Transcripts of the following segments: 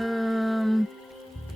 Ем,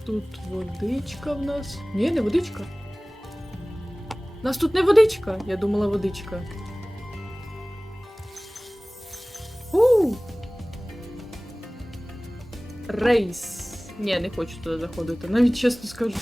тут водичка в нас. Ні, не водичка. У нас тут не водичка. Я думала водичка. У! Рейс. Ні, не хочу туди заходити. Навіть чесно скажу.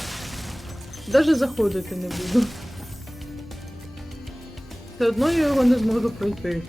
Даже заходити не буду. Все одно я його не зможу пройти.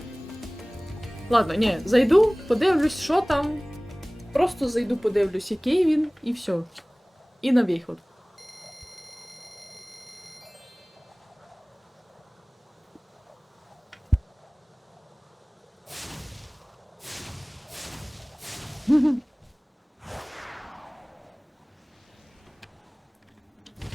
Ладно, ні, зайду, подивлюсь, що там. Просто зайду, подивлюсь, який він, і все. І на виход.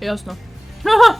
Ясно. Ага!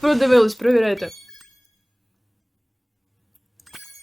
Продивились, перевіряйте.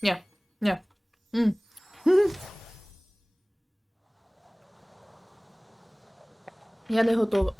Ні, ні. М. Я не готова.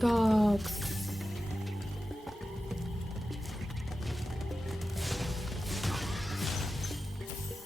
Так.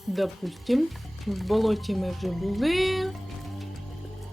Допустим, в болоті ми вже були.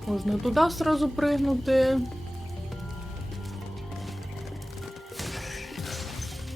Можна туди сразу пригнути.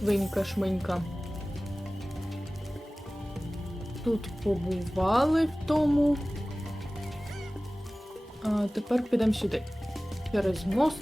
Винька шминька. Тут побували в тому. А тепер підемо сюди. Через мост.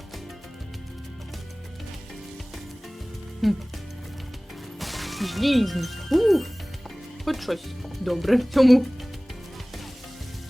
Хм. Хоч щось добре в цьому.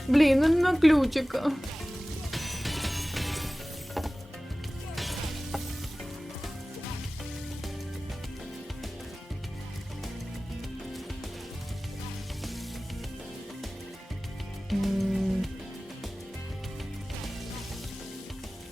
Блін, ну на ключика.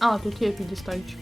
А, тут є підістальчик.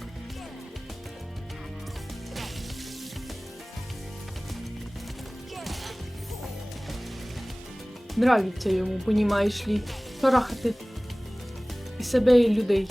Нравиться йому, понімаєш лі, шарахати і себе, і людей.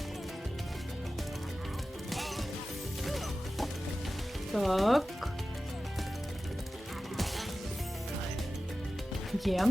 Так. Є.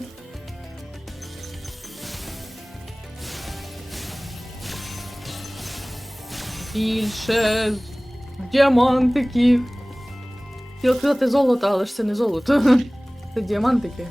Більше діамантиків. Хотіла сказати золото, але ж це не золото. Це діамантики.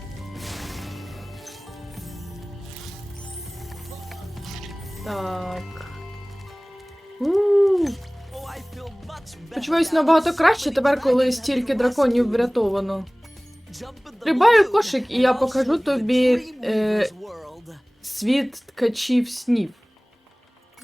Так. У. Почуваюсь набагато краще тепер, коли стільки драконів врятовано. Стрибаю кошик, і я покажу тобі е, Світ ткачів снів.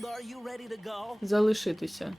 Залишити. Залишитися.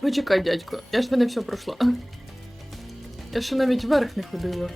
Почекай, дядько, я ж не все пройшла. Я ще навіть вверх не ходила.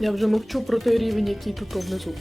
Я вже мовчу про той рівень, який тут внизу.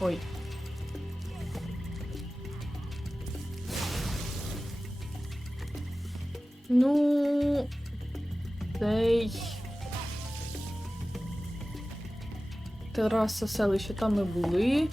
Ой. Ну. Цей. Тераса селища, там ми були.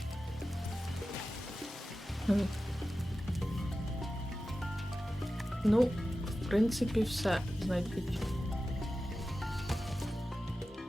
Ну, в принципі, все, значить.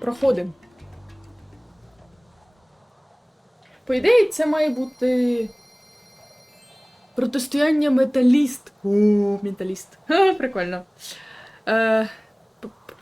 Проходимо. По ідеї, це має бути. Протистояння металіст. О, металіст. Ха, прикольно. Е,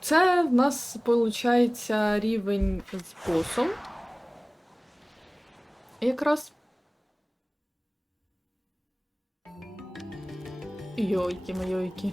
це в нас виходить рівень з босом. Якраз. Йойки, майойки.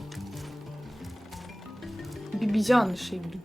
Бібізяни ще йду.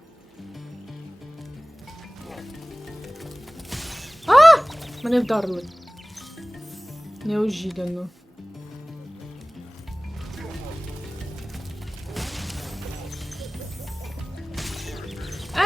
А! Мене вдарили. Неожиданно.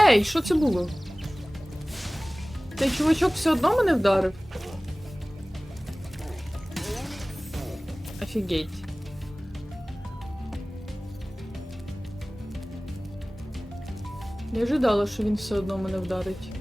Ей, що це було? Цей чувачок все одно мене вдарив. Офігеть. Не ожидала, що він все одно мене вдарить.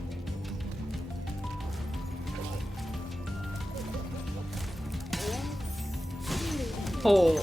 О.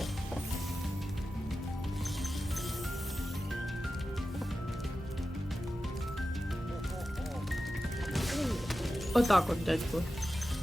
Отак от, дядько.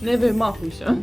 Не вимахуйся.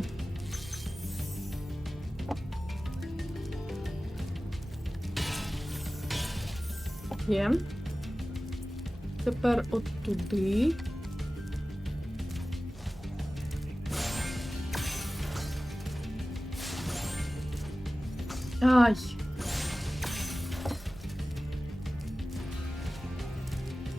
Є. Тепер от туди. Ай.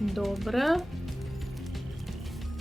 Добре.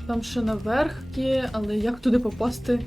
Там ще наверх є, але як туди попасти,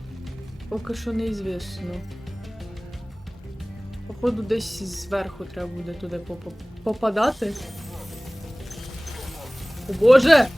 поки що неізвісно. Походу, десь зверху треба буде туди попа- попадати. О боже!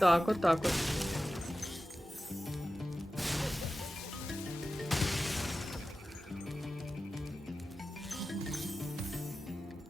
Так, отак от.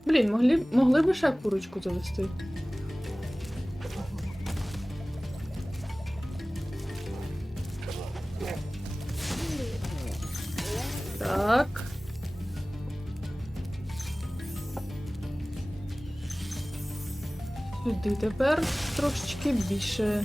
Блін, могли, могли б ще курочку завести. Тепер трошечки більше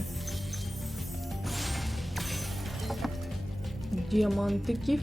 діамантиків.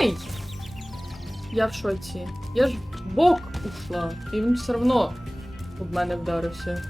Ей! Я в шоці. Я ж в бок ушла, і він все одно об мене вдарився.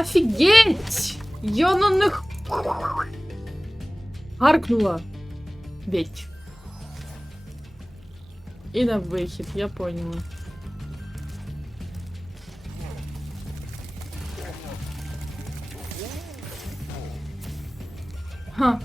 Офігеть! Я на них гаркнула. Ведь. І на вихід, я поняла. Ха.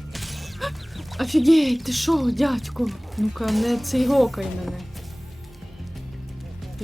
Офігеть, ти що, дядько? Ну-ка, не цей гокай мене.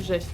Жесть.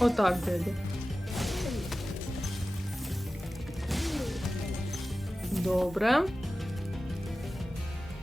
Отак, дядя. Добре.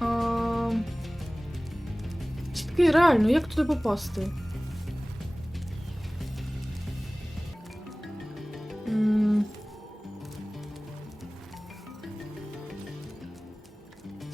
А... Чітки, реально, як туди попасти?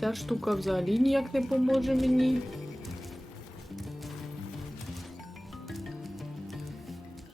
Ця штука взагалі ніяк не поможе мені.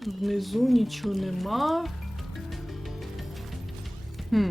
Внизу нічого нема. Хм.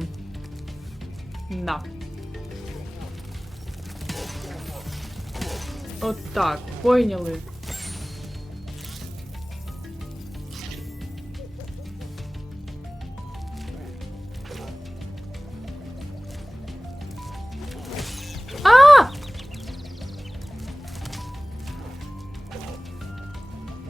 На. От так, поняли.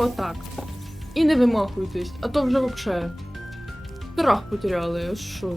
Отак. І не вимахуйтесь, а то вже вообще. Страх потеряли, а що?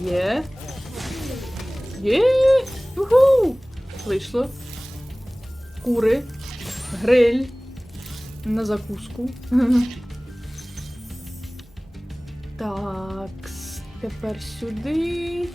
Є. Є. Уху. Вийшло. Кури. Гриль. На закуску. Так, тепер сюди.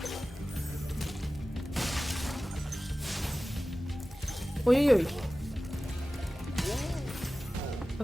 Ой-ой-ой.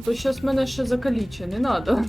То щас мене ще закаліче, не надо.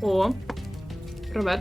О. Привет.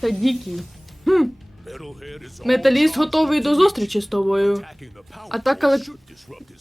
Та дикий. Хм. Металіст готовий до зустрічі з тобою. Атака елек...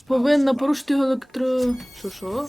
повинна порушити електро... Що, що?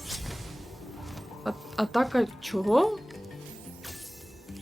А... Атака чого?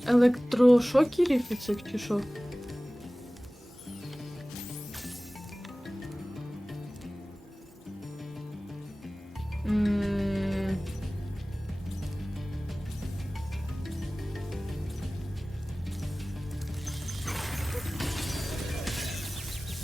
електрошокерів від цих чи що?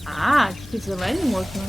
А, тільки зелені можна.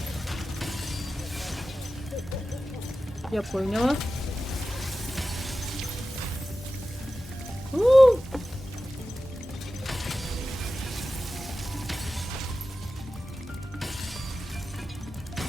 Я поняла.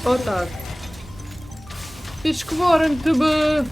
Отак. Підшкварим тебе.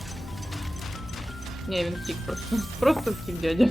Ні, він втік просто. Просто втік дядя.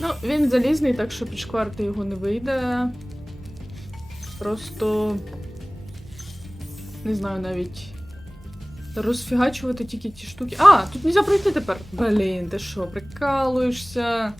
Ну, він залізний, так що підшкварити його не вийде. Просто. Не знаю навіть. Розфігачувати тільки ті штуки. А, тут нельзя пройти тепер. Блін, ти що, прикалуєшся?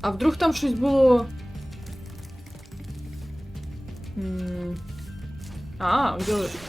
А вдруг там щось було. А,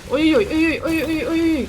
ой ой ой ой ой ой ой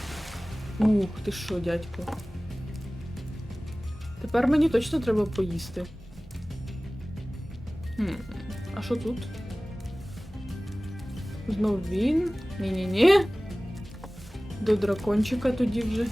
Ух, ти що, дядько. Тепер мені точно треба поїсти. Хм. А що тут? Знов він. Ні-ні-ні. До дракончика тоді вже.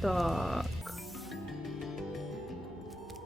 Так.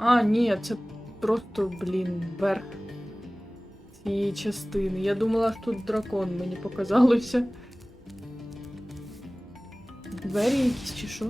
А, ні, це просто, блін, верх цієї частини. Я думала, що тут дракон, мені показалося. Двері якісь чи що?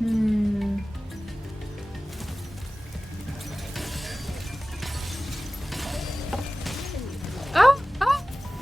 М.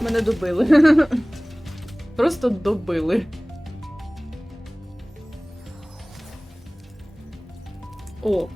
Мене добили. Просто добили. О,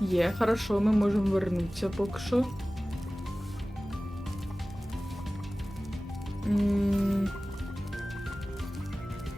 є, хорошо, ми можемо вернутися поки що.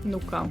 Ну-ка.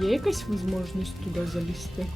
Є якась можливість туди залізти?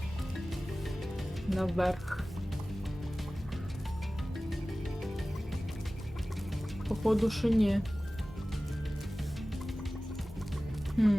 Наверх. Походу, що ні. Хм.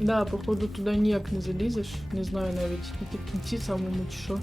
Да, походу туди ніяк не залізеш. Не знаю навіть, тільки в кінці самому чи що.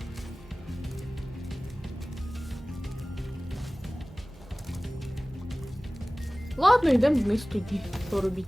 Ладно, йдемо вниз тоді. Що робіть?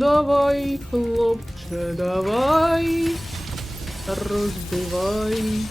Давай, хлопче, давай. Разбивай.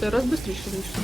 Ты раз быстрее, конечно.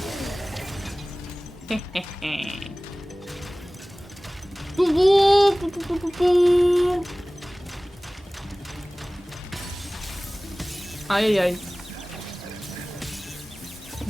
Ай-яй-яй.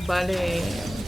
Блин.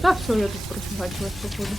Так, все, я тут профігачилась, походу.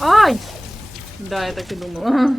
Ай! Да, я так и думала.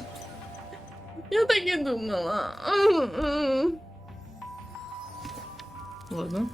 Я так и думала. Ладно.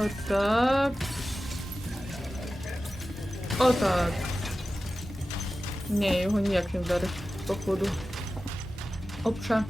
Отак. Отак. Ні, його ніяк не вдарить, походу. Опша.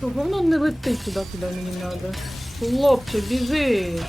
Воно не летить туди, куди мені треба? Хлопче, біжи!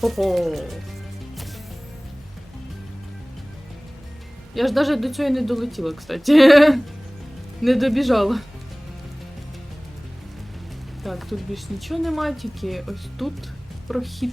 Хо-хо! Я ж навіть до цього не долетіла, кстати. Не добіжала. Так, тут більш нічого немає, тільки ось тут прохід.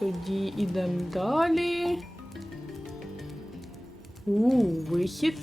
Тоді йдемо далі. У, вихід.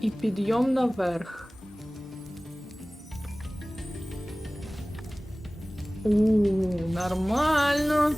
і підйом наверх. У, нормально.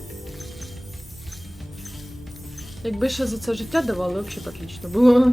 Якби ще за це життя давали, вообще б отлично було.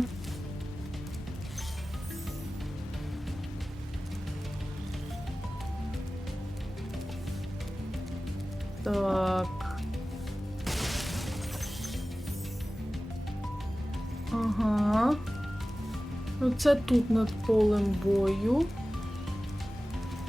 Це тут над полем бою.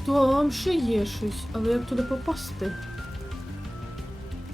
Там ще є щось, але як туди попасти?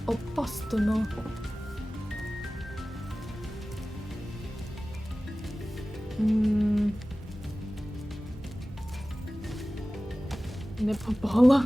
Опастано. М. Не попала.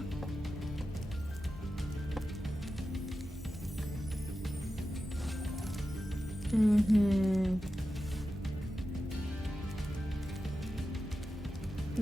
Угу.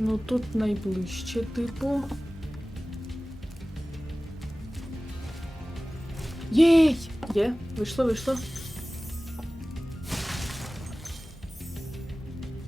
Ну тут найближче, типу. Єй! Є, вийшло, вийшло.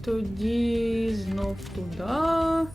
Тоді знов туди.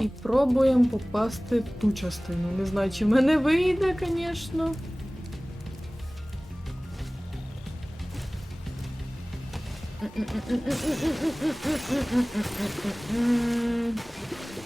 І пробуємо попасти в ту частину. Не знаю, чи мене вийде, звісно.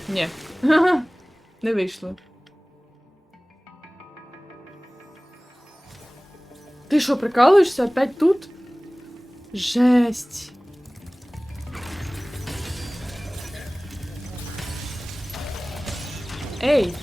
Ні. Не вийшло. Ти що, прикалуєшся? Опять тут? Жесть. Ей!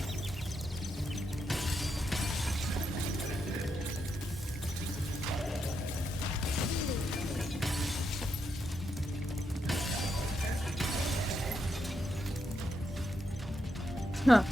Ха.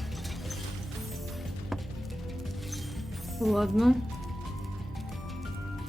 Ладно.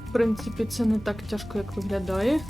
В принципі, це не так тяжко, як виглядає.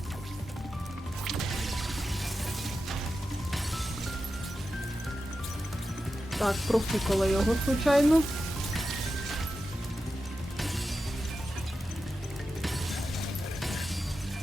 Так, профукала його, звичайно.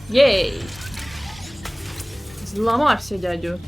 Єй! Зламався, дядю.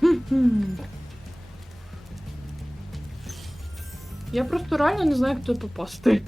Хм-хм. Я просто реально не знаю, як туди попасти.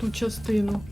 Ту частину.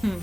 Хм.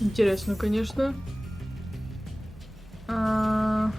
Интересно, конечно. А...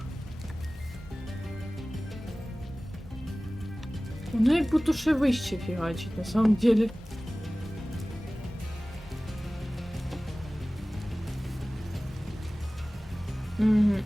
Воно як будто ще вище фігачить, на самом деле.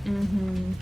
Угу.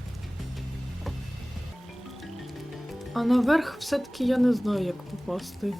А наверх все-таки я не знаю, як попасти.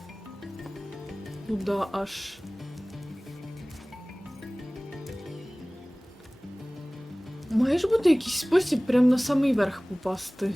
Туди аж. Має ж бути якийсь спосіб прямо на самий верх попасти.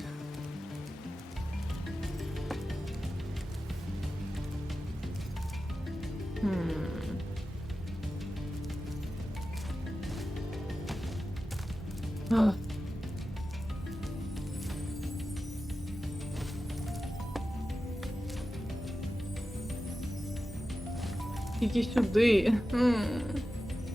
Тільки сюди.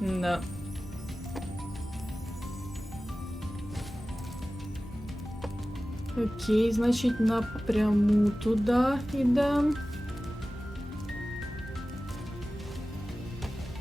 Да. Окей, значить напряму туди йдемо.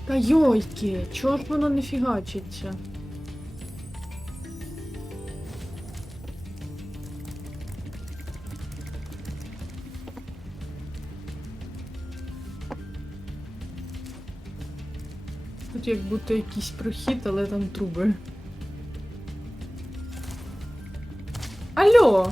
Та йойки, чого ж воно не фігачиться? Тут як будто якийсь прохід, але там труби. Алло!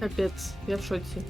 Капець, я в шоці.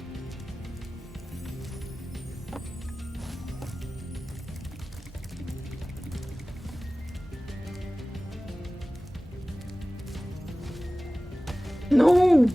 Ну.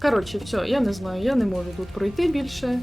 Коротше, все, я не знаю, я не можу тут пройти більше.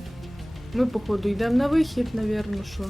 Ми, походу, йдемо на вихід, навірно, що.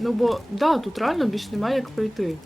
Ну, бо, да, тут реально більш немає як пройти.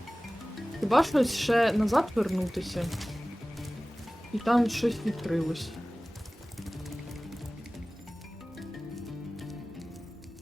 Хіба щось ще назад вернутися? І там щось відкрилось.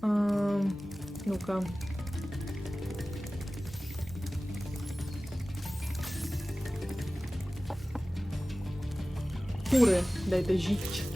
А, ну-ка. Кури, дайте жіть.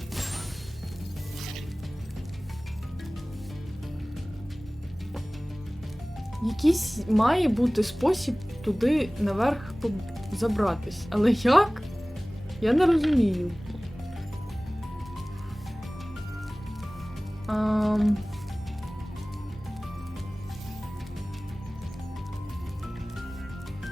Якийсь має бути спосіб туди наверх забратись. Але як? Я не розумію. А...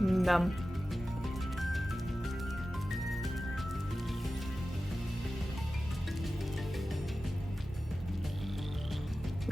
Да.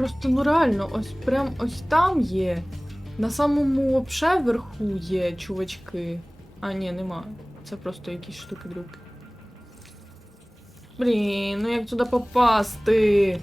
Просто ну реально, ось прям ось там є. На самому вообще верху є чувачки. А, ні, нема. Це просто якісь штуки-дрюки. Блін, ну як туди попасти?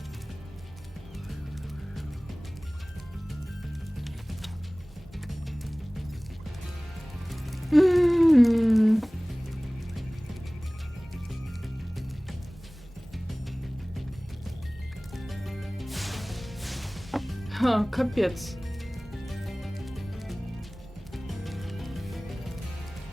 Ха, капець.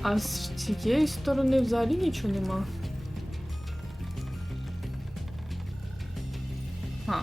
А з цієї сторони взагалі нічого нема. А.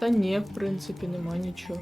Та ні, в принципі, нема нічого.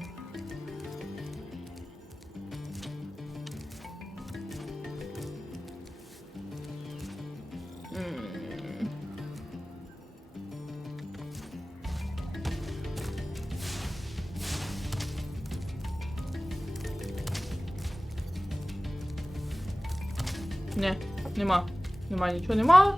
Не, нема. Нема нічого, нема.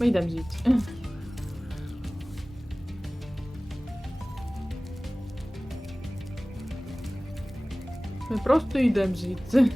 Ми йдемо звідси. Ми просто йдемо звідси.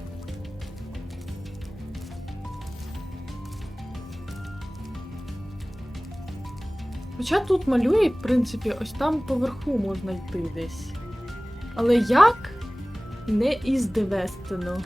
Хоча тут малює, в принципі, ось там поверху можна йти десь. Але як? Не із Девестино.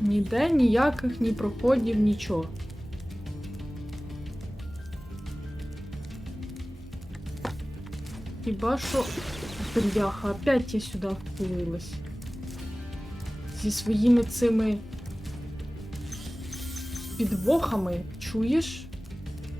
Ніде ніяких ні проходів, нічого. Хіба що. Бляха, опять я сюди впилилась. Зі своїми цими підвохами. Чуєш,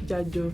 дядю?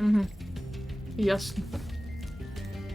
Угу. Ясно.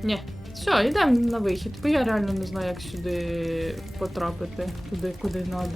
Ні. Все, йдемо на вихід, бо я реально не знаю, як сюди потрапити, туди, куди треба.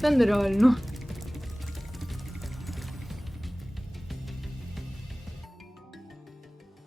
Це нереально.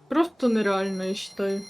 Просто нереально, я вважаю.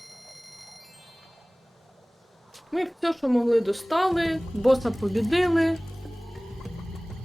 Ми все, що могли, достали, боса побідили,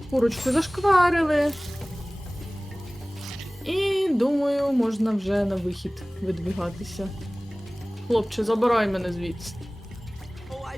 курочку зашкварили. І думаю, можна вже на вихід видвігатися. Хлопче, забирай мене звідси. Oh.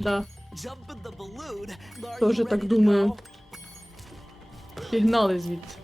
Да, Тоже так думаю. пігнали звідси.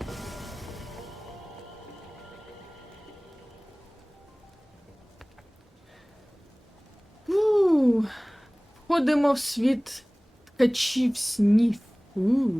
Входимо в світ ткачів снів. У,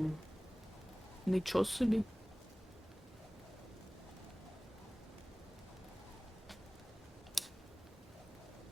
Нічого собі.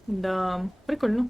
Да, прикольно.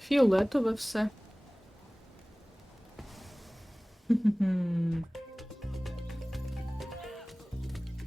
Фіолетове все.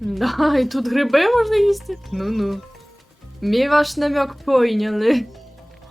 Да, і тут гриби можна їсти. Ну-ну. Мій ваш намек пойняли.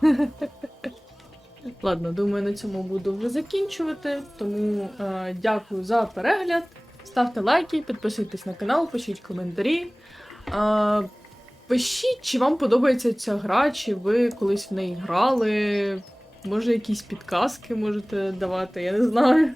Ладно, думаю, на цьому буду вже закінчувати. Тому е, дякую за перегляд. Ставте лайки, підписуйтесь на канал, пишіть коментарі. Е, пишіть, чи вам подобається ця гра, чи ви колись в неї грали. Може, якісь підказки можете давати, я не знаю.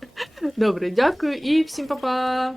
Добре, дякую і всім па-па!